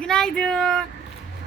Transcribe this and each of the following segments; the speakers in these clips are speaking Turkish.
günaydın.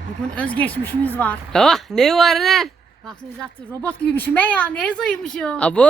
Bugün özgeçmişimiz var. Ah ne var ne? Baksana zaten robot gibiymişim ben ya. Nereye zayıfmışım? Abo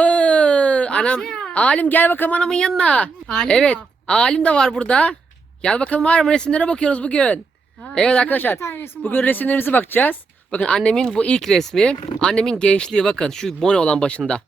anam. ya? Alim gel bakalım anamın yanına. Alim evet. var. Alim de var burada. Gel bakalım var mı resimlere bakıyoruz bugün. Ha, Evet arkadaşlar. iki tane resim Bugün var. resimlerimize bakacağız. Bakın annemin bu ilk resmi. Annemin gençliği bakın. Şu bone olan başında.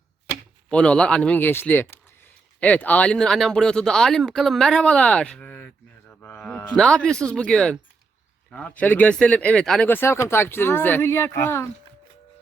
Bone olan annemin gençliği. Evet alimden annem buraya oturdu. Alim bakalım merhabalar. Evet merhaba. Ne yapıyorsunuz bugün? Şöyle gösterelim. Evet anne göster bakalım Aa, takipçilerimize. Hülya Kağan.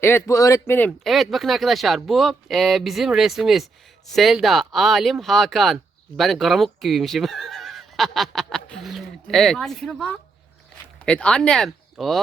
Evet bu öğretmenim. Evet bakın arkadaşlar bu e, bizim resmimiz. Selda, Alim, Hakan. Ben garamuk gibiymişim. Evet. Hadi şuna bak. evet annem. Oo,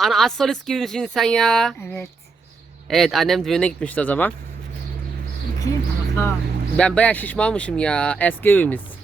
ana az solist gibiymişsin sen ya. Evet. Evet annem düğüne gitmişti o zaman. İki. Aha. Ben bayağı şişmanmışım ya. Eski evimiz.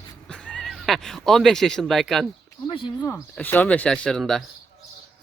15 yaşındayken. Ama şimdi o. Şu 15 yaşlarında.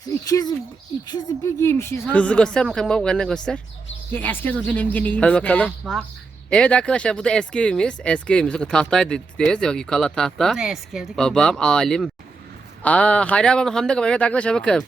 Şu ikiz, ikiz bir giymişiz. Hızlı göster bakalım baba anne göster. Gel eski de benim gene iyiymiş Hadi be. bakalım. Bak. Evet arkadaşlar bu da eski evimiz. Eski evimiz. Bakın tahtaydı diyoruz ya yukarıda tahta. Bu da eski evde. Babam, alim. Aa Hayri abam Hamdagım. Evet arkadaşlar bakın.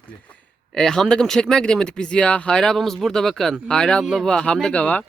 E, Hamdagım çekmeye gidemedik biz ya. Hayri abamız burada bakın. İyi, Hayri abla Hamdaga var.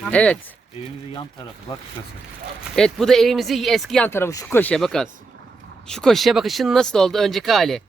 Hamdaga. Evet. Evimizin yan tarafı bak şurası. Evet bu da evimizin eski yan tarafı. Şu köşeye bakın. Şu köşeye bakın şimdi nasıl oldu önceki hali.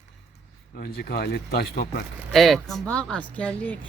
Önceki hali taş toprak. Evet. Bakın bak askerlik.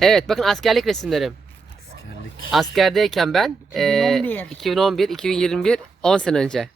Evet bakın askerlik resimlerim. Askerlik. Askerdeyken ben e, 2011. 2011, 2021, 10 sene önce.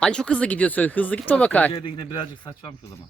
Hani çok hızlı gidiyorsun. Hızlı gitme bakar. Kocaeli'de yine birazcık saç varmış o zaman.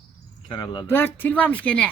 Kenarlarda. Dört til varmış gene.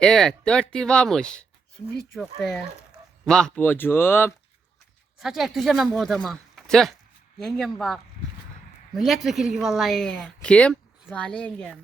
Evet 4 dil varmış. Şimdi hiç yok be. Vah bocuğum. Saç ektireceğim bu adama. Tüh. Yengem bak. Milletvekili gibi vallahi. Kim? Zale yengem.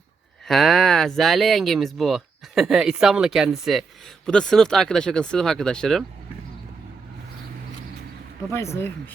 Ha, Zale yengemiz bu. İstanbul'da kendisi. Bu da sınıf arkadaş bakın sınıf arkadaşlarım. Babay zayıfmış.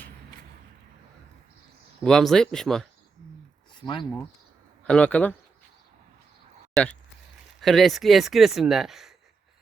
Babam zayıfmış mı? İsmail mi o? Hani bakalım. Hır eski eski resimler.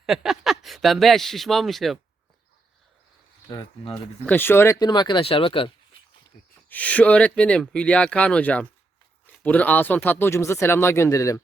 ben bayağı şişmanmışım. Evet bunlar da bizim. Bakın şu öğretmenim arkadaşlar bakın. Şu öğretmenim Hülya Kağan hocam. Buradan Ason Tatlı hocamıza selamlar gönderelim.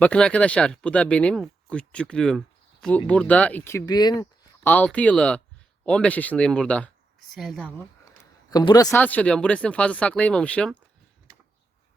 Bakın arkadaşlar bu da benim küçüklüğüm. Bu burada 2006 yılı. 15 yaşındayım burada. Selda bu. Bakın burası saz çalıyorum. Bu resmi fazla saklayamamışım.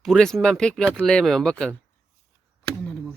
Bu resmi ben pek bile hatırlayamıyorum. Bakın.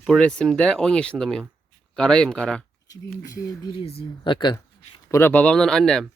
Bu resimde 10 yaşında mıyım? Karayım kara. 2000 bir şey bir yazıyor. Bakın. Bura babamla annem.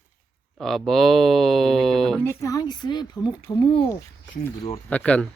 Abo. Bu inekli hangisi? Pamuk pamuk. Şimdi duruyor ortada. Bakın.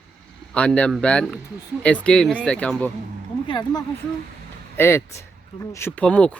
Annem ben. Tursun- eski Nereye evimizdeyken bu. kaçtı? Pamuk herhalde bakın şu. Evet. Pamuk. Şu pamuk.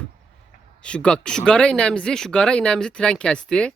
Şu ga- şu gara inemizi, şu gara inemizi tren kesti.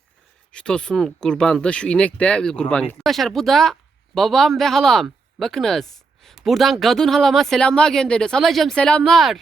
Şu tosun kurbandı. Şu inek de bir kurban gitti. Arkadaşlar bu da babam ve halam. Bakınız. Buradan kadın halama selamlar gönderiyoruz. Halacığım selamlar.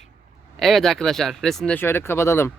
Evet arkadaşlar resimde şöyle kapatalım.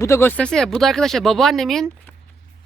Bu da gösterse ya. Bu da arkadaşlar babaannemin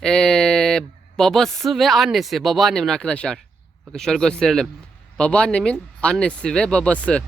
eee, babası ve annesi. Babaannemin arkadaşlar. Bakın şöyle gösterelim. Babaannemin annesi ve babası.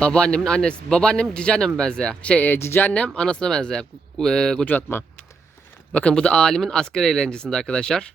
Babaannemin annesi. Babaannem cici anneme benziyor. Şey e, cici annem anasına benziyor. E, Koca atma. Bakın bu da alimin asker eğlencesinde arkadaşlar.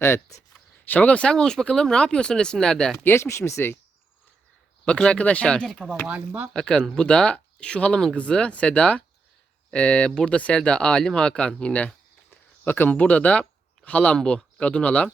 Evet. Şabakam sen konuş bakalım. Ne yapıyorsun resimlerde? Geçmiş misin? Bakın arkadaşlar. Bakın bu da şu halamın kızı Seda. Ee, burada Selda, Alim, Hakan yine. Bakın burada da halam bu. Kadın halam.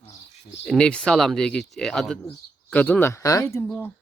Ha, şey. Nefsi halam diye geç, e, adı kadın da. Ha? Neydin bu?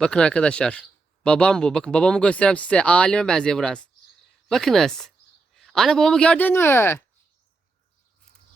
Bakın arkadaşlar. Babam bu. Bakın babamı göstereyim size. Alime benziyor biraz. Bakınız. Anne babamı gördün mü?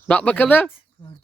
Bak bakalım. Evet,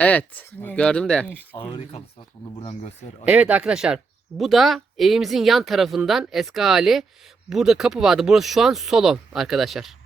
Evet. gördüm. De. Ağır yıkalısı bak onu buradan göster. Evet arkadaşlar. Bu da evimizin yan tarafından eski hali. Burada kapı vardı. Burası şu an salon arkadaşlar.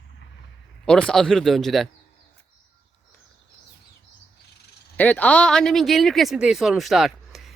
Orası ahırdı önceden. Evet. Aa annemin gelinlik resmi diye sormuşlar.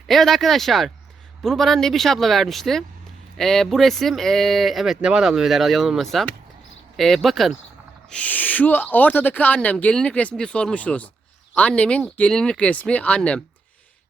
Evet arkadaşlar. Bunu bana Nebiş abla vermişti. Ee, bu resim ee, evet Nebat abla verdi yanılmasam. Ee, bakın. Şu ortadaki annem gelinlik resmi diye sormuştunuz. Annemin gelinlik resmi annem.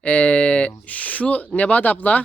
Ee, şu Nebat abla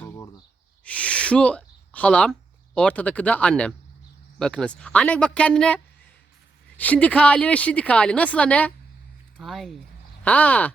şu halam, ortadaki de annem. Bakınız. Anne bak kendine. Şimdiki hali ve şimdiki hali. Nasıl anne? Daha iyi. Ha,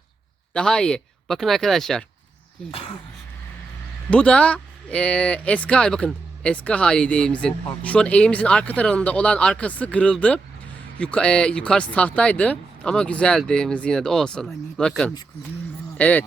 daha iyi. Bakın arkadaşlar. Bu da e, eski hali bakın. Eski haliydi evimizin. Şu an evimizin arka tarafında olan arkası kırıldı. Yuka, e, yukarısı tahtaydı. Ama güzeldi evimiz yine de olsun. Bakın. Evet.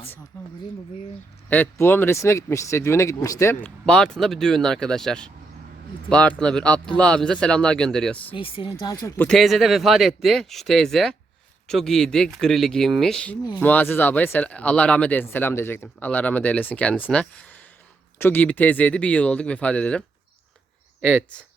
Evet babam resme gitmişti. Düğüne gitmişti. Bartın'da bir düğün arkadaşlar. Bartın'da bir. Abdullah abimize selamlar gönderiyoruz. Beş sene daha çok Bu teyze de vefat etti. Şu teyze. Çok iyiydi. Grili giyinmiş. Muazzez abaya sel- Allah rahmet eylesin. Selam diyecektim. Allah rahmet eylesin kendisine. Çok iyi bir teyzeydi. Bir yıl olduk vefat edelim. Evet.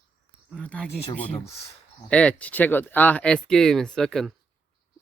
Burada Çiçek odamız. Evet çiçek od- Ah eski evimiz bakın.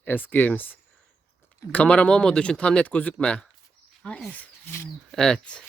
Eski evimiz. Kameram olmadığı için tam net gözükme. Ha. Evet.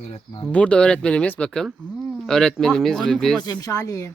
Öğretmen. Burada öğretmenimiz bakın. Hmm. Öğretmenimiz Bak, ve boynum biz. Ali.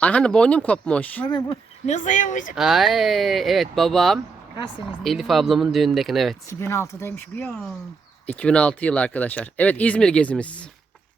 Ay hani boynum kopmuş. Ne sayılmış? Ay evet babam. Kaç senesinde? Elif ablamın düğündeyken evet. 2006'daymış bir ya. 2006 yılı arkadaşlar. Evet İzmir gezimiz.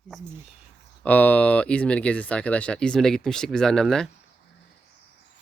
İzmir. Oo, İzmir gezisi arkadaşlar. İzmir'e gitmiştik biz annemle.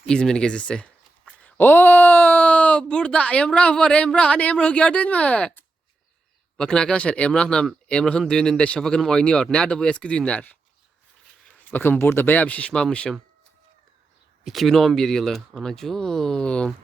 İzmir gezisi. Oo, burada Emrah var Emrah. Hani Emrah'ı gördün mü? Bakın arkadaşlar Emrah'la Emrah'ın düğününde Şafak Hanım oynuyor. Nerede bu eski düğünler? Bakın burada bayağı bir şişmanmışım. 2011 yılı. Anacığım.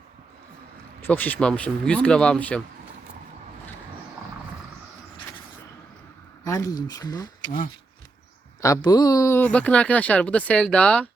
Çok şişmanmışım. 100 kilo Aman. varmışım. Ben de iyiyim şimdi. Ha? Abu bakın arkadaşlar bu da Selda.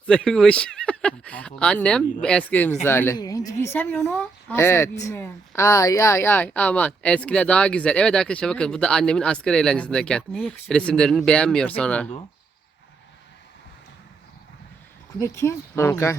Zayıfmış. Annem eski misali. Ali, Hinci giysem ya onu. Evet. Ay ay ay aman eskiler daha güzel. Evet arkadaşlar bakın bu da annemin asker eğlencesindeyken. Bak, ne yakışıklı. Resimlerini beğenmiyor sonra. Kubek kim? Köpek.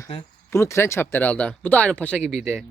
Bunu tren çarptı herhalde. Bu da aynı paşa gibiydi.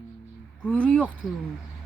Kuyruğu yoktu.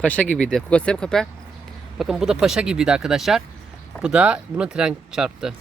Paşa gibiydi. Göstereyim köpeğe. Bakın bu da paşa gibiydi arkadaşlar. Bu da bunu tren çarptı.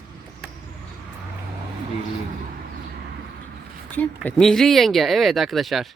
Kim? Evet Mihri yenge. Evet arkadaşlar.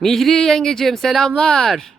Mihri yengeciğim selamlar.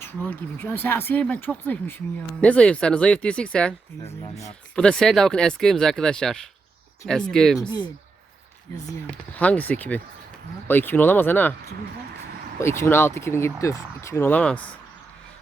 Çuval gibi. Sen askeri ben çok zayıfmışım ya. Ne zayıf sen? Zayıf değilsin ki sen. Bu da Selda bakın eski evimiz arkadaşlar. 2000 eski evimiz. 2000 Yazıyor. Hangisi 2000? O 2000 olamaz ana. 2000 bak. O 2006 2007 dur. 2000 olamaz.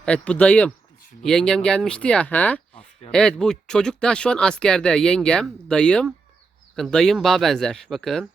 Evet bu dayım. Şimdi Yengem gelmişti ya ha? Evet bu çocuk da şu an askerde. Yengem, dayım. Bakın dayım bağ benzer. Bakın.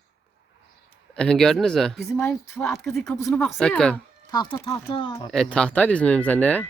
Gördünüz mü? Bizim aynı tuva atkıdaki kapısına baksana Bakın. ya. Tahta tahta. Evet tahtaydı bizim evimiz anne.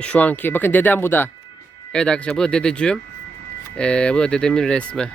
Şu anki. Bakın dedem bu da. Evet arkadaşlar bu da dedeciğim. Ee, bu da dedemin resmi.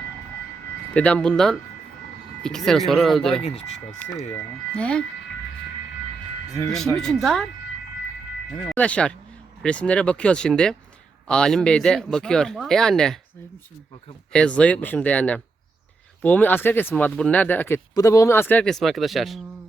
Dedem bundan iki Bizim sene sonra ondan Daha öldü. genişmiş baksana ya. Ne? Bizim daha için geniş. dar. Arkadaşlar resimlere bakıyoruz şimdi. Alim Bey de Zayıfmış bakıyor. ama. E anne. Zayıfmışım. Bakın. E zayıfmışım de annem. Babamın askerlik resmi vardı. Bu nerede? Okay. Bu da babamın askerlik resmi arkadaşlar. Hmm.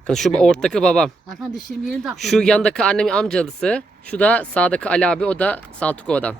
Bakın şu ortadaki babam. Hakan dişlerim yerini taktı. Şu yandaki annemin amcalısı. Şu da sağdaki Ali abi. O da Saltukova'dan.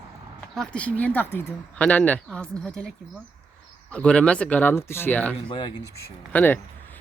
Bak dişim yeni taktıydım. Hani anne? Ağzını hötelek gibi bak. Göremezse karanlık dışı ya. Evin bayağı genişmiş ya. Hani?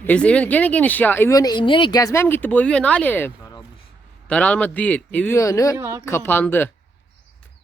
Ev, evin gene geniş ya. Ev yönü nereye gezmem gitti bu ev yönü Ali. Daralmış. Daralma değil. Ev yönü kapandı.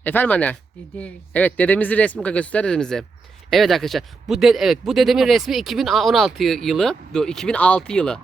Efendim anne? Dede. Evet dedemizin resmi göster dedemizi. Evet arkadaşlar. Bu de, evet bu dedemin resmi 2016 yılı. Dur 2006 yılı.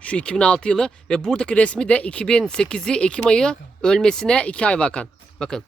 Şu 2006 yılı ve buradaki resmi de 2008'i Ekim ayı ölmesine 2 ay vakan. Bakın.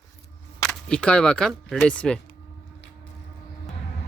2 ay vakan resmi.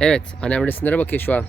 Evet, annem resimlere bakıyor şu an.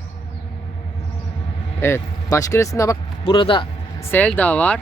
Evet, başka resimde bak burada Selda var.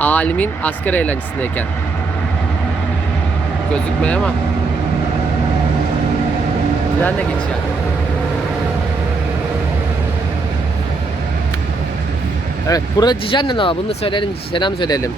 Alimin asker eğlencesindeyken. Gözükmüyor ama. Tren de geçiyor. Evet, burada cici annem var. Bunu da söyleyelim, selam söyleyelim.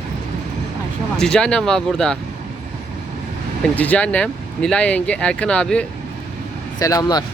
Ayşe var. Burada. Yani Nilay yenge, Erkan abi selamlar.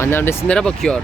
Annem resimlere bakıyor.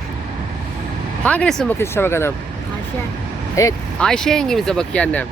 Hangi resim bakıyorsun Şabak Hanım? Ayşe. Evet, Ayşe yengemize bakıyor annem.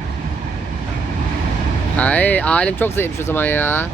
Ay, alim çok zayıfmış o zaman ya.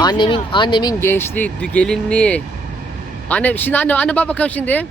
Annemin annemin gençliği, gelinliği. Anne şimdi anne anne bak bakalım şimdi.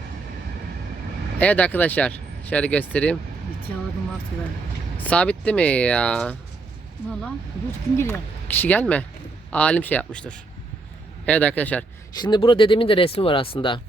Evet arkadaşlar. Şöyle göstereyim. İhtiyarladım artık ben. Sabit değil mi ya? Lan? Bu kim geliyor? Kişi gelme. Alim şey yapmıştır. Evet arkadaşlar. Şimdi burada dedemin de resmi var aslında.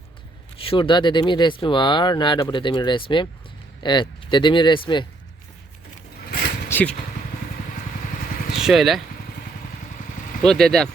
Şurada dedemin resmi var. Nerede bu dedemin resmi? Evet, dedemin resmi. Çift. Şöyle. Bu dedem.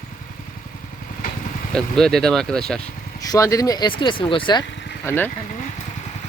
Bu dedem arkadaşlar. Şu an dedemin eski resmini göster. Anne.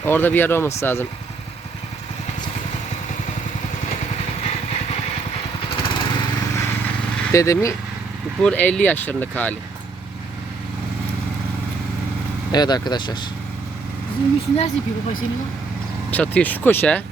Orada bir yer olması lazım. Dedemi bu 50 yaşlarındaki hali. Evet arkadaşlar. Bizim yapıyor baba senin o. Çatıya şu köşe.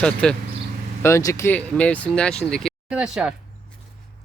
Çatı. Önceki mevsimler şimdiki. Arkadaşlar.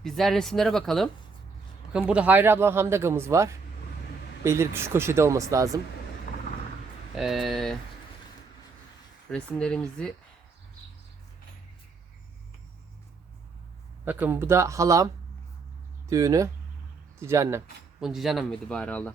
Bizler resimlere bakalım. Bakın burada Hayri abla Hamdaga'mız var. Belir şu köşede olması lazım. Ee, resimlerimizi Bakın bu da halam düğünü. Cici annem. Bunun cici annem miydi bari Allah?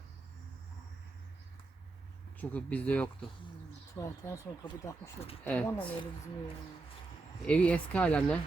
Çünkü bizde yoktu. Tuvaletten sonra kapı takmış yok. Evet. Ondan öyle bizim ya. Evi eski hali anne.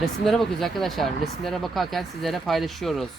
Resimlere bakıyoruz arkadaşlar. Resimlere bakarken sizlere paylaşıyoruz.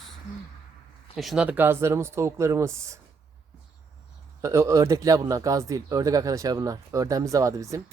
E şunlar da gazlarımız, tavuklarımız. Ö- ö- ördekler bunlar, gaz değil. Ördek arkadaşlar bunlar. Ördeğimiz de vardı bizim.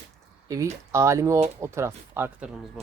Evi alimi o, o taraf. Arka tarafımız bu.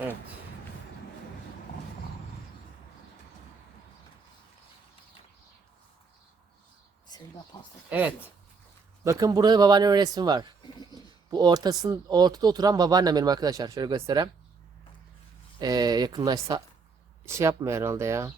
Evet. Evet. Bakın burada babaannemin resmi var. Bu ortasın ortada oturan babaannem benim arkadaşlar. Şöyle göstereyim. Ee, yakınlaşsa şey yapma herhalde ya.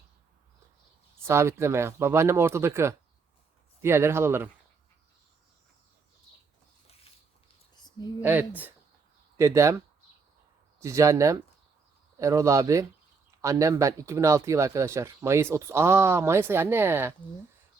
Sabitleme. Babaannem ortadaki. Diğerleri halalarım. Evet. Dedem, cici annem, Erol abi, annem ben 2006 yıl arkadaşlar. Mayıs 30. Aa Mayıs ayı anne.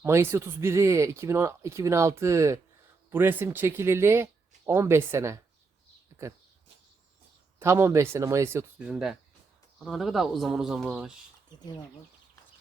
Mayıs 31'i 2010, 2006. Bu resim çekileli 15 sene. Bakın. Tam 15 sene Mayıs 31'inde. Ana ne kadar o zaman uzamış. Dede var bak.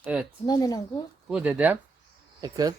Evet. Bunlar ne lan bu? Bu dedem. Bakın.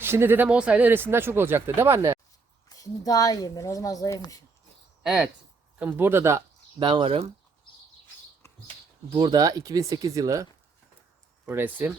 Şimdi dedem olsaydı resimden çok olacaktı değil mi anne? Şimdi daha iyiyim ben o zaman zayıfmışım. Evet. Bakın burada da ben varım. Burada 2008 yılı bu resim.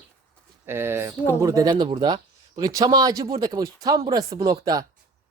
Ee, bakın burada dedem de burada. Bakın çam ağacı burada. Bakın tam burası bu nokta.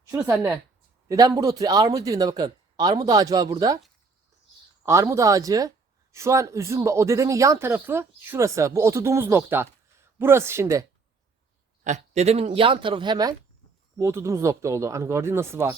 Şurası anne. Dedem burada oturuyor. Armut dibinde bakın. Armut ağacı var burada. Armut ağacı. Şu an üzüm o dedemin yan tarafı şurası. Bu oturduğumuz nokta. Burası şimdi. Heh, dedemin yan tarafı hemen bu oturduğumuz nokta oldu. Hani gördün nasıl bak.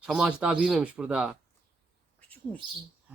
Çam ağacı daha büyümemiş burada. Küçükmüş. He.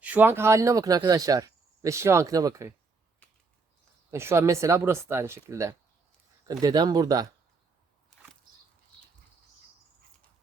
Şu anki haline bakın arkadaşlar. Ve şu ankine bakın. Yani Şu an mesela burası da aynı şekilde. Bakın dedem burada.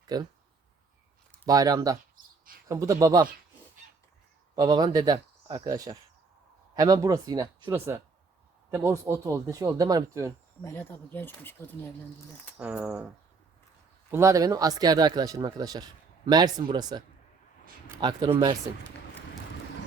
Bakın. Bayramda. Bakın bu da babam. Babamın dedem arkadaşlar. Hemen burası yine. Şurası. Mi? Orası ot oldu. Ne şey oldu değil mi hani bütün? Melahat abla gençmiş kadın evlendiler. Ha. Bunlar da benim askerde arkadaşlarım arkadaşlar. Mersin burası. Aktarım Mersin.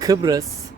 Kıbrıs.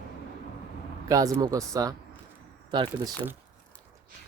Gazi Mogosa. Da arkadaşım.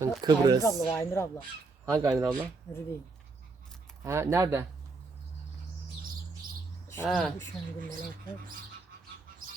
Bakın Kıbrıs. Aynur abla Aynur abla. Hangi Aynur abla? Nuri Bey. Ha, nerede? Ha.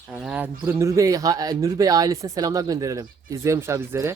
Ha, burada Nuri Bey, ha, e, Nuri Bey ailesine selamlar gönderelim. İzliyormuşlar bizleri.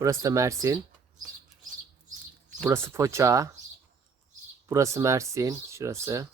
Burası da Mersin. Burası Foça. Burası Mersin. Şurası.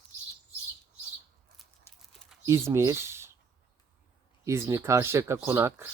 İzmir. İzmir, Karşıyaka, Konak.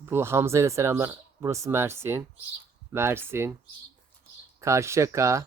Bu Hamza ile selamlar. Burası Mersin. Mersin. Karşıyaka.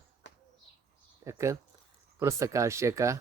Yakın. Burası da Karşıyaka.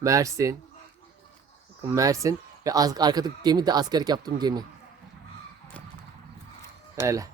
Mersin. Mersin. Ve az, arkadaki gemi de askerlik yaptığım gemi. Öyle.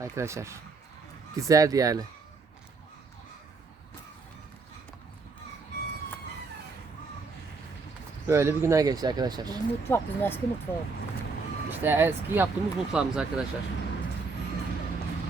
Arkadaşlar. Güzeldi yani. Böyle bir günler geçti arkadaşlar. Bu mutfak bizim eski mutfak. İşte eski yaptığımız mutfağımız arkadaşlar.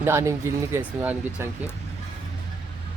Yine annem gelinlik resmi aynı geçenki.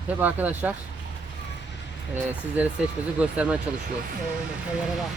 Hep arkadaşlar eee sizlere seçmesi göstermeye çalışıyoruz. Oo, metrelere bak.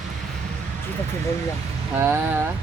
Ciddaki boyuya. He.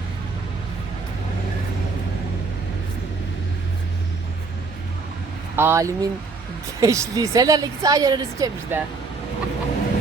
Alimin Gençliği. Senelerle yere resim çekmişler. Kötüymüş zaten.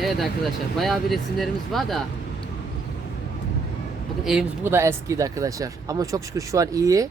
Evet arkadaşlar bayağı bir resimlerimiz var da. Bakın evimiz bu kadar eskiydi arkadaşlar. Ama çok şükür şu an iyi.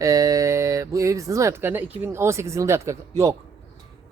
Ee, Bu evi biz ne zaman yaptık anne? 2018 yılında yaptık. Yok.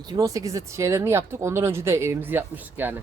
2018'de şeylerini yaptık. Ondan önce de evimizi yapmıştık yani.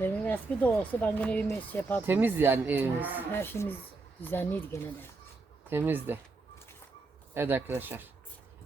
Benim eski de olsa ben gene evimi şey yapardım. Temiz yani evimiz. Her şeyimiz düzenliydi gene de. temizdi. Evet arkadaşlar.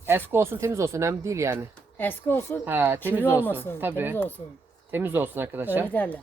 Eski olsun temiz olsun. Önemli değil yani Eski olsun, Ha, temiz kirli olsun, olmasın, tabii. temiz olsun. Temiz olsun arkadaşlar Öyle derler.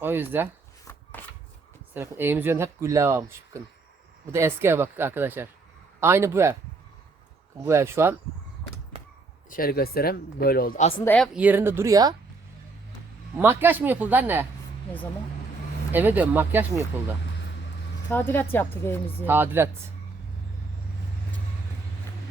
O yüzden bakın evimiz yönünde hep güller varmış bakın. Bu da eski ev bak arkadaşlar. Aynı bu ev. Bu ev şu an şöyle göstereyim böyle oldu. Aslında ev yerinde duruyor. Makyaj mı yapıldı anne? Ne zaman? Eve diyorum makyaj mı yapıldı? Tadilat yaptık evimizi. Tadilat.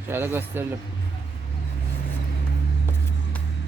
Şöyle gösterelim.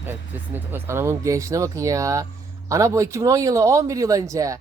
Evet resimde toplarız. Anamın gençliğine bakın ya. Ana bu 2010 yılı 11 yıl önce.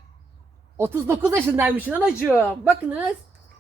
39 yaşındaymışsın anacığım. Bakınız.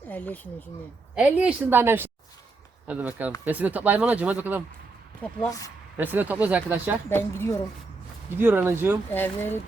50 yaşında şimdi. 50 yaşında annem. Hadi bakalım. Resimde toplayalım anacığım hadi bakalım. Topla. Resimde toplarız arkadaşlar. Ben gidiyorum. Gidiyor anacığım. Evleri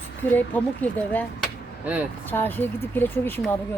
süpüre, pamuk girdi eve. Evet. Çarşıya gidip gele çok işim var bugün.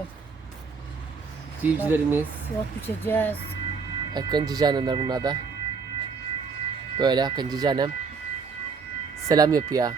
Seyircilerimiz. Yot biçeceğiz. Akın Cici annemler bunlar da. Böyle Akın Cici annem. Selam yapıyor.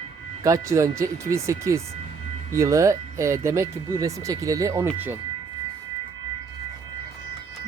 Kaç yıl önce? 2008 yılı. e, demek ki bu resim çekileli 13 yıl.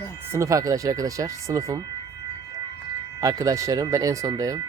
Ya. Sınıf arkadaşlar arkadaşlar. Sınıfım. Arkadaşlarım. Ben en sondayım.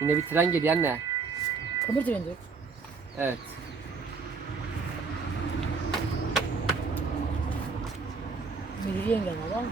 Yine bir tren geliyor anne. Kömür treni Evet. Müdür yengem ama.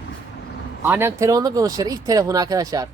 Annem telefonla konuşuyor. İlk telefonu arkadaşlar.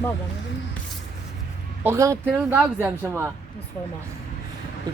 Mı? O zaman telefon daha güzelmiş ama. Sorma.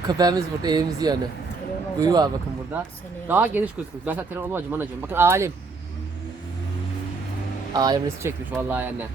Köpeğimiz burada evimiz. Telefon Duyu var bakın burada. Seneye Daha geniş gözükmüş. Ben sana telefon olmacım anacığım. Bakın alim. Alim resim çekmiş vallahi anne.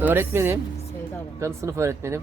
Öğretmenim. Sevda bak. Bakın sınıf öğretmenim.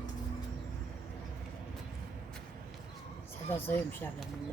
Sevda zayıfmış evlerinde.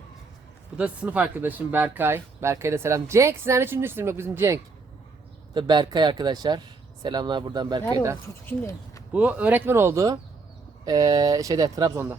Bu da sınıf arkadaşım Berkay. Berkay'a da selam. Cenk ne için düştün bak bizim Cenk. Da Berkay arkadaşlar. Selamlar buradan Berkay'a Nerede çocuk şimdi? Bu öğretmen oldu. Ee, şeyde Trabzon'da.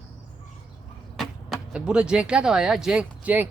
E, Burada Cenk'ler de var ya. Cenk, Cenk.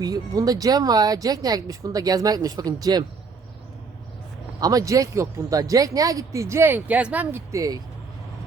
Bu- Bunda Cem var ya. Cenk nereye gitmiş? Bunda gezmeye gitmiş. Bakın Cem. Ama Cenk yok bunda. Cenk nereye gitti? Cenk gezmem gitti?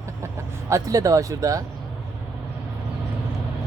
Atilla da var şurada.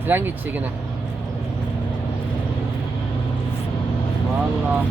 Tren geçecek gene. Vallahi.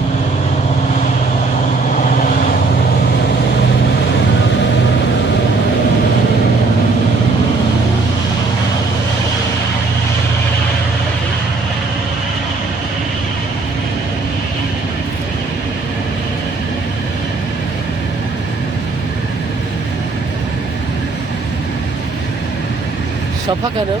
Şafak Hanım.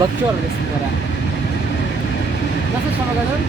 Bakıyorum resimlere. Nasıl Şafak Hanım?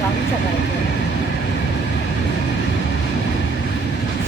Canlı çakar.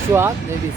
Şu an. Evet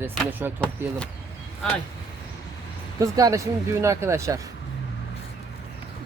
resimde şöyle toplayalım. Ay. Kız kardeşimin düğünü arkadaşlar.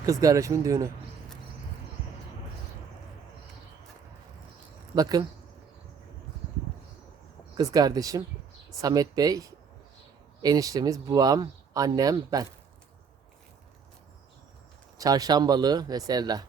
Kız kardeşimin düğünü. Bakın. Kız kardeşim Samet Bey, eniştemiz, buam, annem, ben. Çarşambalı ve Selda.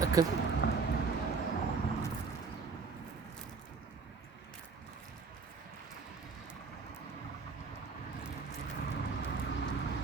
Bakın.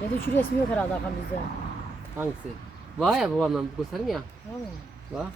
Ya da şu resmi yok herhalde bizde. Hangisi? Var ya babamdan göstereyim ya. Var mı? Var.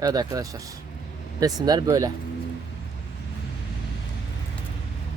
Evet arkadaşlar. Resimler böyle.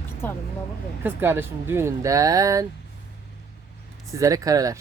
İki tane bunlar burada. Kız kardeşimin düğününden sizlere kareler.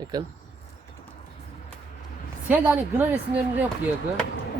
Bakın. Sen hani gına resimlerinde yok diyor bu.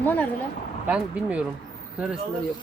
Onlar neredeler? Ben bilmiyorum. Gına resimleri yok.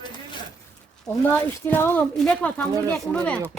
Onlar 3 lira oğlum. İnek var tam inek onu ver. yok.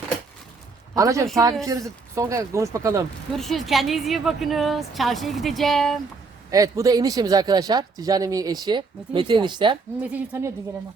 Anacığım görüşürüz. takipçilerimizi son kez konuş bakalım. Görüşürüz. Kendinize iyi bakınız. Çarşıya gideceğim. Evet bu da eniştemiz arkadaşlar. Ticanemin eşi. Metin Metin, eniştem. Metin'i tanıyordun gelene.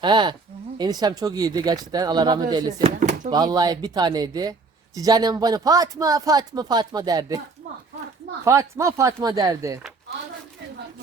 He. Eniştem çok iyiydi gerçekten. Allah Allah rahmet razı eylesin. ya. Çok Vallahi bir taneydi. Ticanem bana Fatma Fatma Fatma derdi. Fatma, Fatma. Fatma Fatma derdi.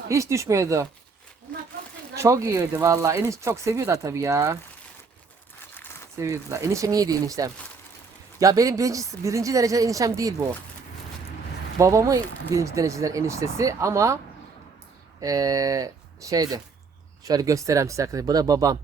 Hiç düşmüyordu. Çok iyiydi vallahi. Eniş çok seviyordu tabii ya. Seviyordu da. Eniştem iyiydi eniştem. Ya benim birinci, birinci dereceden eniştem değil bu. Babamın birinci dereceden eniştesi ama eee şeydi. Şöyle göstereyim size arkadaşlar. Bu da babam.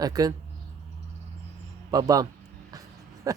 Bakın. Babam.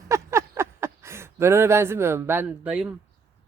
ben ona benzemiyorum. Ben dayım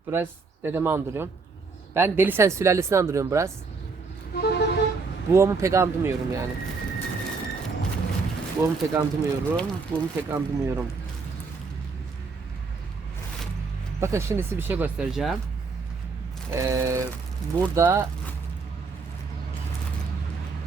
biraz dedemi andırıyorum. Ben Deli Sen sülalesini andırıyorum biraz. Babamı pek andırmıyorum yani. Babamı pek andırmıyorum. Babamı pek andırmıyorum. Bakın şimdi size bir şey göstereceğim. Ee, burada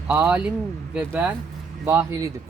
Alim ve ben Bahriyeliydik.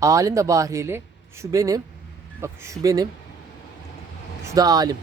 Alim de Bahriyeli. Şu benim. Bak şu benim. Şu da Alim.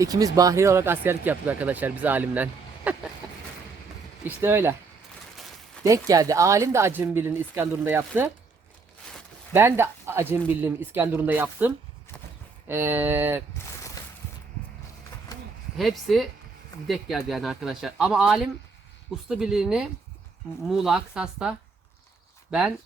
İkimiz Bahriyeli olarak askerlik yaptık arkadaşlar biz Alim'den. işte öyle. Denk geldi. Alim de Acem Birliği'ni İskenderun'da yaptı. Ben de Acem Birliği'ni İskenderun'da yaptım. Ee, hepsi denk geldi yani arkadaşlar. Ama Alim Usta Birliği'ni Muğla Aksas'ta ben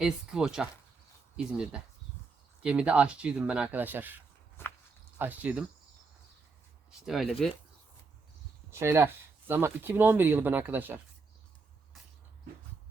Eskivoç'a İzmir'de. Gemide aşçıydım ben arkadaşlar. Aşçıydım. İşte öyle bir şeyler. Zaman 2011 yılı ben arkadaşlar.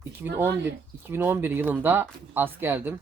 2011 2011 yılında askerdim.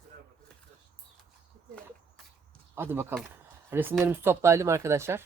Hadi bakalım. Resimlerimizi toplayalım arkadaşlar.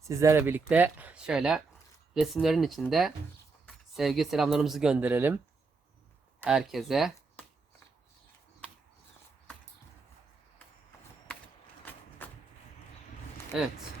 Sizlerle birlikte şöyle resimlerin içinde sevgi selamlarımızı gönderelim. Herkese. Evet.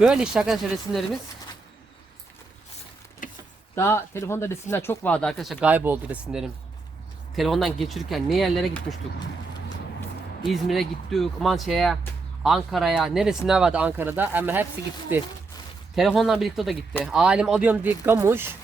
Böyle işte arkadaşlar resimlerimiz. Daha telefonda resimler çok vardı arkadaşlar. Kayboldu resimlerim. Telefondan geçirirken ne yerlere gitmiştik. İzmir'e gittik, aman şeye, Ankara'ya, ne resimler vardı Ankara'da ama hepsi gitti. Telefonla birlikte o da gitti. Alim alıyorum diye gamuş,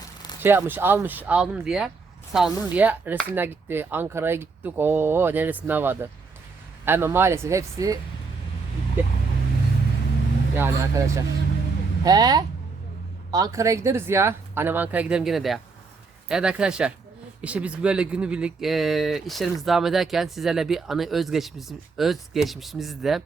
şey yapmış, almış, aldım diye, sandım diye resimler gitti. Ankara'ya gittik, o ne resimler vardı. Ama maalesef hepsi gitti. Yani arkadaşlar. He? Ankara'ya gideriz ya. Annem Ankara'ya giderim gene de ya. Evet arkadaşlar. İşte biz böyle günübirlik e, işlerimiz devam ederken sizlerle bir anı özgeçmişimiz, özgeçmişimizi de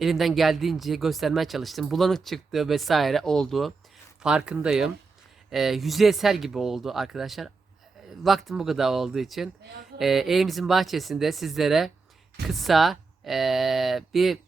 elimden geldiğince göstermeye çalıştım. Bulanık çıktı vesaire oldu. Farkındayım. E, yüzeysel gibi oldu arkadaşlar. Vaktim bu kadar olduğu için e, evimizin bahçesinde sizlere kısa e, bir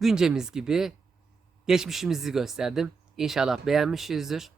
güncemiz gibi geçmişimizi gösterdim. İnşallah beğenmişizdir.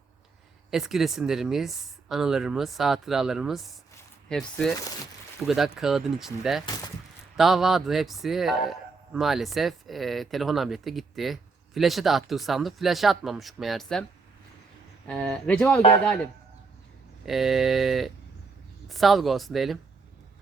Eski resimlerimiz, anılarımız, hatıralarımız hepsi bu kadar kağıdın içinde. Daha vardı hepsi e, maalesef e, telefonla birlikte gitti. Flash'a da attık sandık. Flash'a atmamışık meğersem. E, Recep abi geldi halim. E, sağlık olsun diyelim.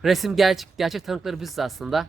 Resim gerçek gerçek tanıkları biziz aslında.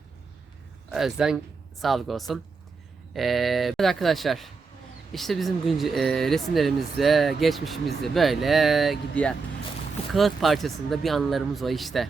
O yüzden sağlık olsun. E, arkadaşlar. İşte bizim günce, e, resimlerimizde, geçmişimizde böyle gidiyor. Bu kağıt parçasında bir anılarımız var işte.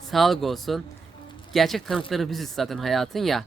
Sağlık olsun. Gerçek tanıkları biziz zaten hayatın ya.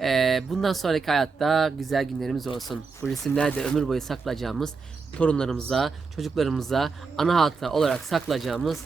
E, bundan sonraki hayatta güzel günlerimiz olsun. Bu resimlerde ömür boyu saklayacağımız, torunlarımıza, çocuklarımıza ana hatıra olarak saklayacağımız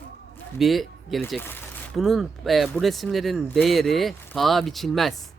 bir gelecek. Bunun e, bu resimlerin değeri paha biçilmez.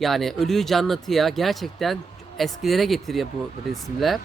Yani ölüyü canlatıya gerçekten eskilere getiriyor bu resimler.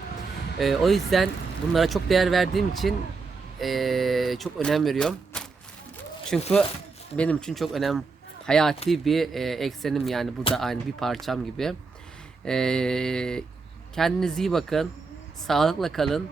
Ee, o yüzden bunlara çok değer verdiğim için ee, çok önem veriyorum. Çünkü benim için çok önem hayati bir ee, eksenim yani burada aynı bir parçam gibi. Ee, kendinize iyi bakın. Sağlıkla kalın.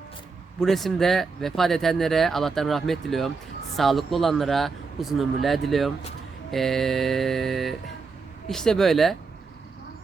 Bu resimde vefat edenlere Allah'tan rahmet diliyorum. Sağlıklı olanlara uzun ömürler diliyorum. Ee, işte böyle.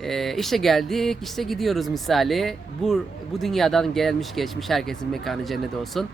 Ee, işte geldik, işte gidiyoruz misali. Bu bu dünyadan gelmiş geçmiş herkesin mekanı cennet olsun.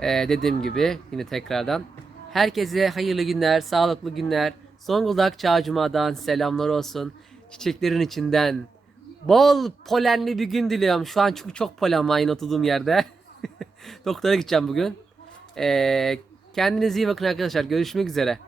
Ee, dediğim gibi yine tekrardan. Herkese hayırlı günler, sağlıklı günler. Zonguldak Çağcuma'dan selamlar olsun. Çiçeklerin içinden bol polenli bir gün diliyorum. Şu an çünkü çok polen var yine oturduğum yerde. Doktora gideceğim bugün. Ee, kendinize iyi bakın arkadaşlar. Görüşmek üzere.